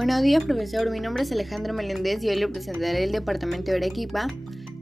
Buenos días, profesor. Mi nombre es Alejandro Meléndez y hoy le presentaré el departamento de Arequipa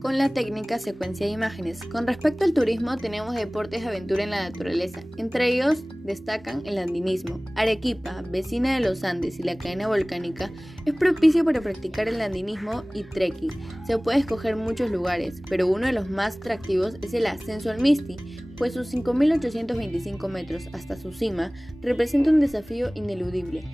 con la técnica secuencia de imágenes. Con respecto al turismo, tenemos deportes de aventura en la naturaleza. Entre ellos destacan el andinismo. Arequipa, vecina de los Andes y la cadena volcánica, es propicio para practicar el andinismo y trekking. Se puede escoger muchos lugares, pero uno de los más atractivos es el ascenso al Misti, pues sus 5.825 metros hasta su cima representa un desafío ineludible.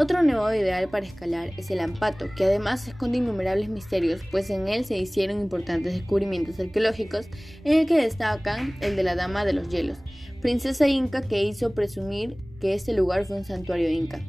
Otro nuevo ideal para escalar es el Ampato, que además esconde innumerables misterios, pues en él se hicieron importantes descubrimientos arqueológicos, en el que destacan el de la Dama de los Hielos, princesa inca que hizo presumir que este lugar fue un santuario inca.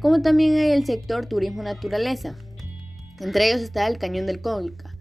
Como también hay el sector turismo naturaleza. Entre ellos está el Cañón del Colca.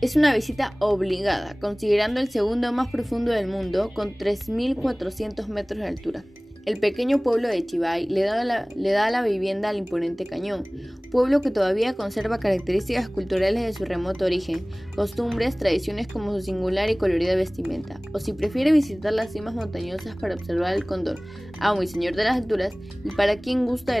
Es una visita obligada, considerando el segundo más profundo del mundo, con 3.400 metros de altura. El pequeño pueblo de Chivay le da, la, le da la vivienda al imponente cañón, pueblo que todavía conserva características culturales de su remoto origen, costumbres, tradiciones como su singular y colorida vestimenta, o si prefiere visitar las cimas montañosas para observar el cóndor, amo y señor de las alturas, y para quien gusta de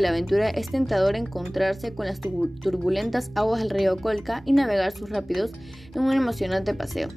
la aventura es tentador encontrarse con las turbulentas aguas del río Colca y navegar sus rápidos en un emocionante paseo.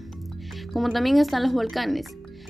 Como también están los volcanes.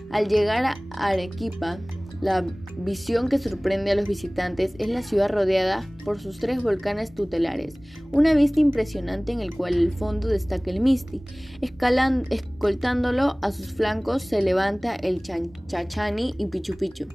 Al llegar a Arequipa, la visión que sorprende a los visitantes es la ciudad rodeada por sus tres volcanes tutelares, una vista impresionante en el cual el fondo destaca el Misti. escoltándolo a sus flancos se levanta el Chachani y Pichu Pichu.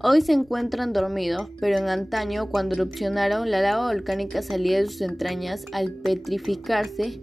Hoy se encuentran dormidos, pero en antaño, cuando erupcionaron, la lava volcánica salía de sus entrañas al petrificarse,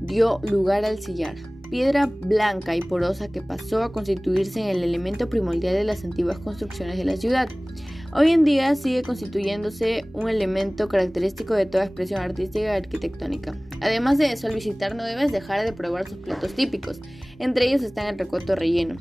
dio lugar al sillar piedra blanca y porosa que pasó a constituirse en el elemento primordial de las antiguas construcciones de la ciudad. Hoy en día sigue constituyéndose un elemento característico de toda expresión artística y arquitectónica. Además de eso, al visitar no debes dejar de probar sus platos típicos, entre ellos están el recoto relleno.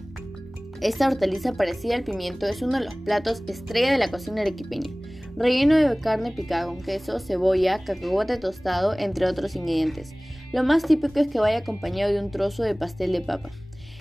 Esta hortaliza parecida al pimiento es uno de los platos estrella de la cocina arequipeña, relleno de carne picada con queso, cebolla, cacahuate tostado, entre otros ingredientes. Lo más típico es que vaya acompañado de un trozo de pastel de papa.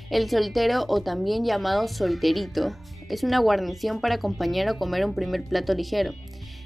El soltero o también llamado solterito es una guarnición para acompañar o comer un primer plato ligero.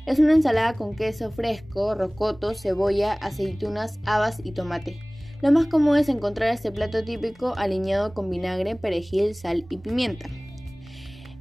Es una ensalada con queso fresco, rocoto, cebolla, aceitunas, habas y tomate. Lo más común es encontrar este plato típico alineado con vinagre, perejil, sal y pimienta.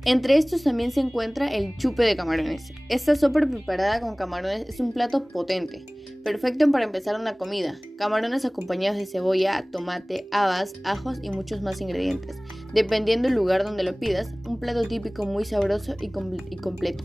Entre estos también se encuentra el chupe de camarones. Esta sopa preparada con camarones es un plato potente, perfecto para empezar una comida. Camarones acompañados de cebolla, tomate, habas, ajos y muchos más ingredientes. Dependiendo del lugar donde lo pidas, un plato típico muy sabroso y, y completo.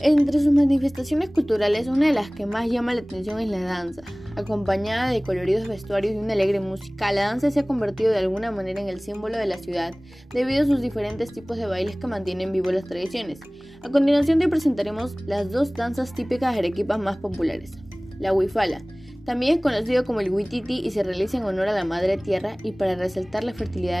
Entre sus manifestaciones culturales, una de las que más llama la atención es la danza. Acompañada de coloridos vestuarios y una alegre música, la danza se ha convertido de alguna manera en el símbolo de la ciudad, debido a sus diferentes tipos de bailes que mantienen vivos las tradiciones. A continuación te presentaremos las dos danzas típicas de Arequipa más populares. La huifala, también es conocido como el huititi y se realiza en honor a la madre tierra y para resaltar la fertilidad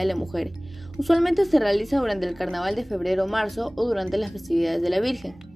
de la mujer. Usualmente se realiza durante el carnaval de febrero o marzo o durante las festividades de la Virgen.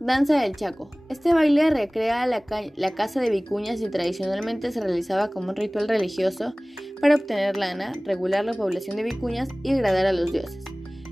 Danza del Chaco. Este baile recrea la, la, caza de vicuñas y tradicionalmente se realizaba como un ritual religioso para obtener lana, regular la población de vicuñas y agradar a los dioses.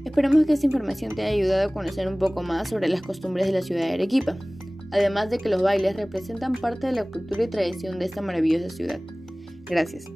Esperamos que esta información te haya ayudado a conocer un poco más sobre las costumbres de la ciudad de Arequipa, además de que los bailes representan parte de la cultura y tradición de esta maravillosa ciudad. Gracias.